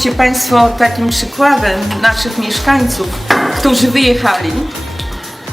Jesteście Państwo takim przykładem naszych mieszkańców, którzy wyjechali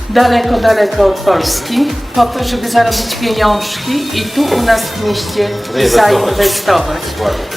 daleko, daleko od Polski po to, żeby zarobić pieniążki i tu u nas w mieście zainwestować.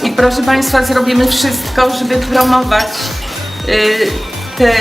I proszę Państwa, zrobimy wszystko, żeby promować y, te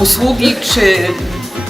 usługi czy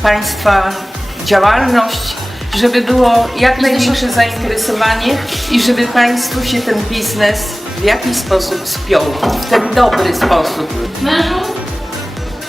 Państwa działalność, żeby było jak największe zainteresowanie i żeby Państwu się ten biznes w jakiś sposób spiął, w ten dobry sposób. Mężu,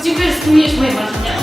dziękuję, że spełniłeś moje marzenia.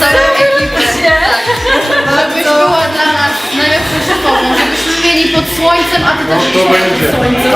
Całą ekipę. Żebyś była dla nas najlepszą szefową, żebyśmy mieli pod słońcem, a ty też To będzie.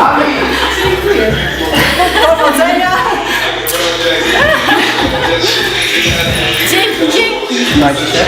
Dzięki, dzięki. Trzymajcie się.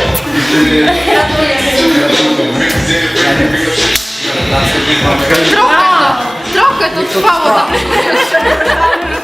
Trochę, trochę to trwało.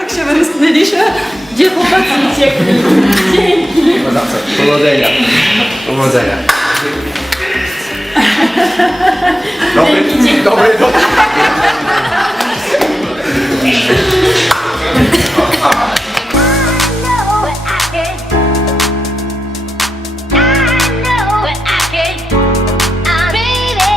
Tak się wyrysnęliśmy, gdzie chłopacy uciekli. Powodzenia. Powodzenia. Dobry, dobry, dobry.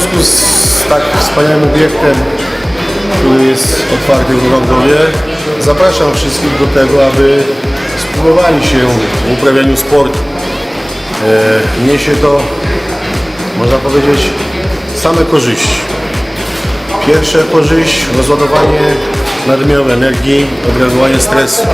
Związku z tak wspaniałym obiektem, który jest otwarty w Wrągowie, zapraszam wszystkich do tego, aby spróbowali się w uprawianiu sportu. E, niesie to, można powiedzieć, same korzyści. Pierwsza korzyść, rozładowanie nadmiaru energii, odreagowanie stresu.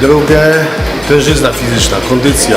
Drugie, tężyzna fizyczna, kondycja,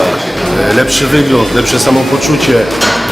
e, lepszy wygląd, lepsze samopoczucie,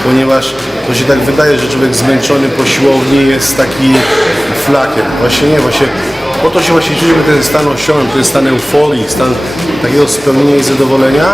ponieważ to się tak wydaje, że człowiek zmęczony po siłowni jest taki flakiem. Właśnie nie, właśnie po to się właśnie czujemy ten stan osiągnąć, ten stan euforii, stan takiego spełnienia i zadowolenia.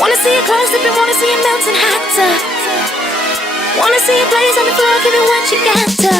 Wanna see it close up and wanna see you melting hotter. Wanna see you blaze on the floor, give it what you got to.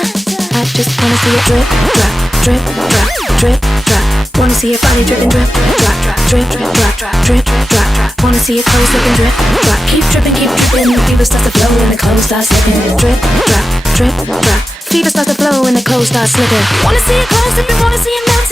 I just wanna see you drip, drop, drip, drop, drip, drop. Wanna see your body dripping, drip, drop, drop, drip, drop, drop, drip, drop, drop. Wanna see your clothes looking drip, drop. Keep dripping, keep dripping. The fever starts to flow and the clothes start slipping. Drip, drop, drip, drop. Fever starts to flow and the clothes start slipping. Wanna see you close up wanna see you melting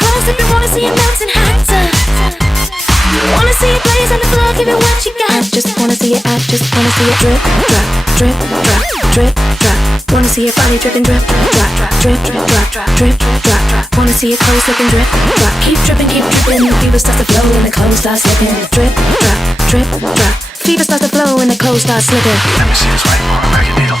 see it, I just wanna see it drip, drop, drip, drop, drip, drop. Wanna see your body dripping, drip, drop, drop, drip, drop, drop, drip, drop, drop. Wanna see your clothes looking drip, drop. Keep dripping, keep dripping. Fever starts to flow and the clothes start slipping. Drip, drop, drip, drop. Fever starts to flow and the clothes start slipping. Let me see on a record needle.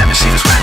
Let me see the sweat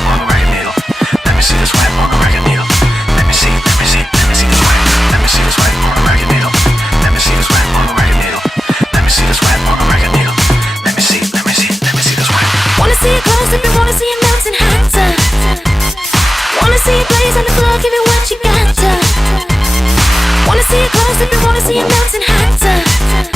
see you melting hotter. Uh.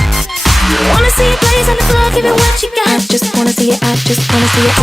Wanna see you blaze on the floor, give it what you got. I just wanna see it, I just wanna see it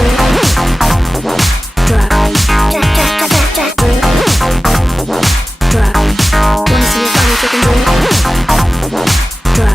drip, drop, drip, drop. Wanna see your body dripping drip,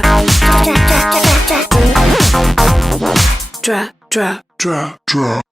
drop, drip, drop, drop. drip,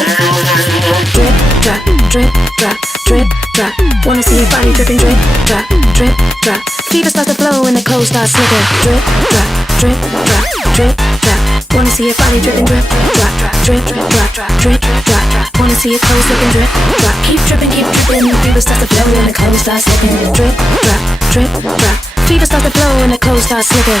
drop, drip, drop, drip, drop. Wanna see your body dripping, drip, drop, drip, drop. Fever starts to flow and the clothes start slipping. Drip, drop, drip, drop, drip, drop. Wanna see your body dripping, drip, drop, drop, drip, drop, drop, drip, drop, drop. Wanna see your clothes looking drip, drop. Keep dripping, keep dripping. Fever starts to flow and the clothes start slipping. Drip, drop, drip, drop. Fever starts to flow and the clothes start slipping.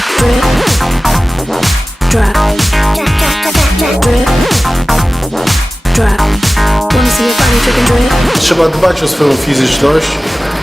Drip, trzeba dbać o swoją fizyczność,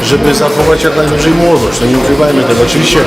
żeby zachować jak najdłużej młodość. No nie ukrywajmy tego. Oczywiście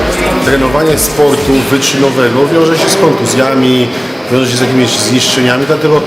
trenowanie sportu wyczynowego wiąże się z kontuzjami, wiąże się z jakimiś zniszczeniami, dlatego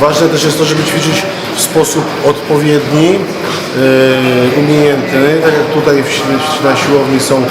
ważne też jest to, żeby ćwiczyć w sposób odpowiedni, yy, umiejętny. Tak jak tutaj w, na siłowni są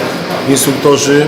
instruktorzy,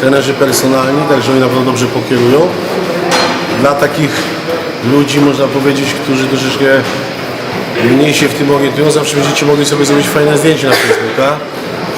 trenerzy personalni, także oni na pewno dobrze pokierują. Dla takich ludzi, można powiedzieć, którzy troszeczkę mniej się w tym orientują, zawsze będziecie mogli sobie zrobić fajne zdjęcie na Facebooka,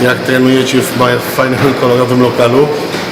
jak trenujecie w, fajnym, kolorowym lokalu.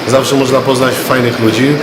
Zawsze można poznać fajnych ludzi.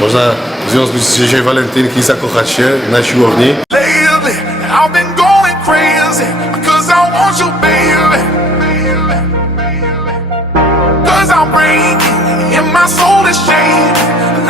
Można w związku z dzisiaj walentynki zakochać się na siłowni.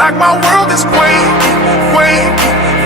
Like my world is quaking, quaking,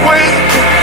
quaking.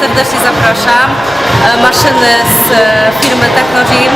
Serdecznie zapraszam. E, Maszyny z e, firmy Technogym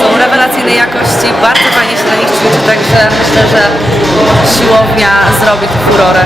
są rewelacyjnej jakości, bardzo fajnie się na nich ćwiczy, także myślę, że siłownia zrobi tu furorę.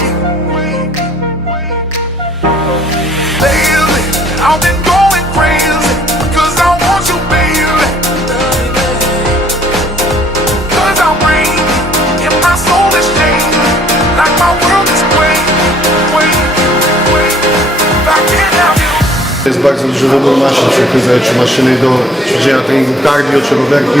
Jest bardzo duży wybór maszyn, czy, czy maszyny do ćwiczenia treningu cardio, czy rowerki,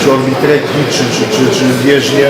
czy orbitreki, czy, czy, czy, czy bieżnie.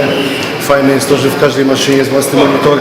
Fajne jest to, że w każdej maszynie jest własny monitor,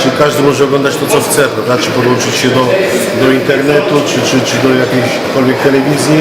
czyli każdy może oglądać to, co chce, prawda? Czy podłączyć się do, do internetu, czy, czy, czy do jakiejśkolwiek telewizji.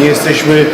Nie jesteśmy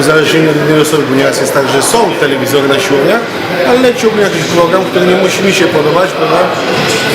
uzależnieni od jednej osoby, bo nieraz jest tak, że są telewizory na siłowniach, ale leci ogólnie jakiś program, który nie musi mi się podobać, prawda?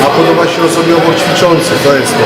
A podoba się osobie obok to jest to.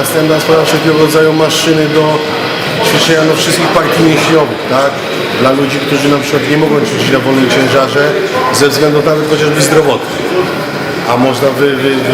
Następna sprawa wszelkiego rodzaju maszyny do ćwiczenia no, wszystkich partii mięśniowych, tak? Dla ludzi, którzy na przykład nie mogą ćwiczyć na wolnym ciężarze ze względu nawet chociażby zdrowotnych. A można wy, wy, wy,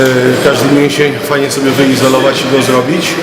e, każdy mięsień fajnie sobie wyizolować i go zrobić.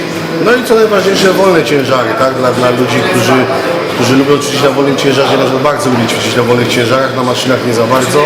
No i co najważniejsze, wolne ciężary, tak? Dla, dla ludzi, którzy, którzy lubią ćwiczyć na wolnym ciężarze, na przykład bardzo lubię ćwiczyć na wolnych ciężarach, na maszynach nie za bardzo,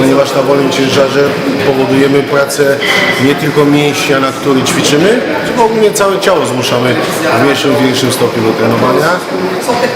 ponieważ na wolnym ciężarze powodujemy pracę nie tylko mięśnia, na który ćwiczymy, tylko ogólnie całe ciało zmuszamy w mniejszym większym stopniu do trenowania.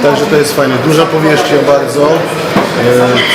Także to jest fajne. Duża powierzchnia bardzo,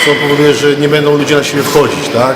co powoduje, że nie będą ludzie na siebie wchodzić, tak?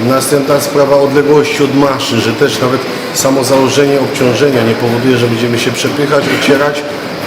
Następna sprawa odległości od maszyn, że też nawet samo założenie obciążenia nie powoduje, że będziemy się przepychać, wycierać,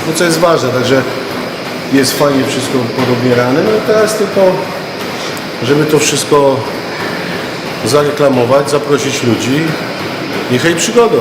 no co jest ważne, także jest fajnie wszystko podobierane. No i teraz tylko, żeby to wszystko zareklamować, zaprosić ludzi, niechaj przygoda.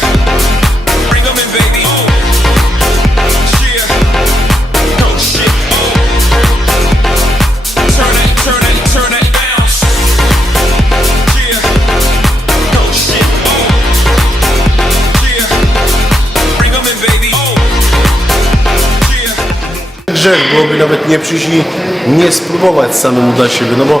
Byłoby nawet nie przyjść i nie spróbować samemu dla siebie, no bo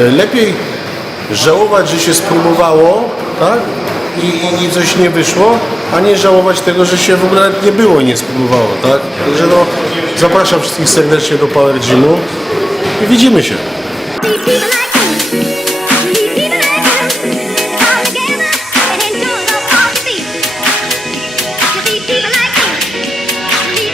e, lepiej żałować, że się spróbowało, tak? I, i, coś nie wyszło, a nie żałować tego, że się w ogóle nie było i nie spróbowało, tak? Także no, zapraszam wszystkich serdecznie do Power Gymu i widzimy się.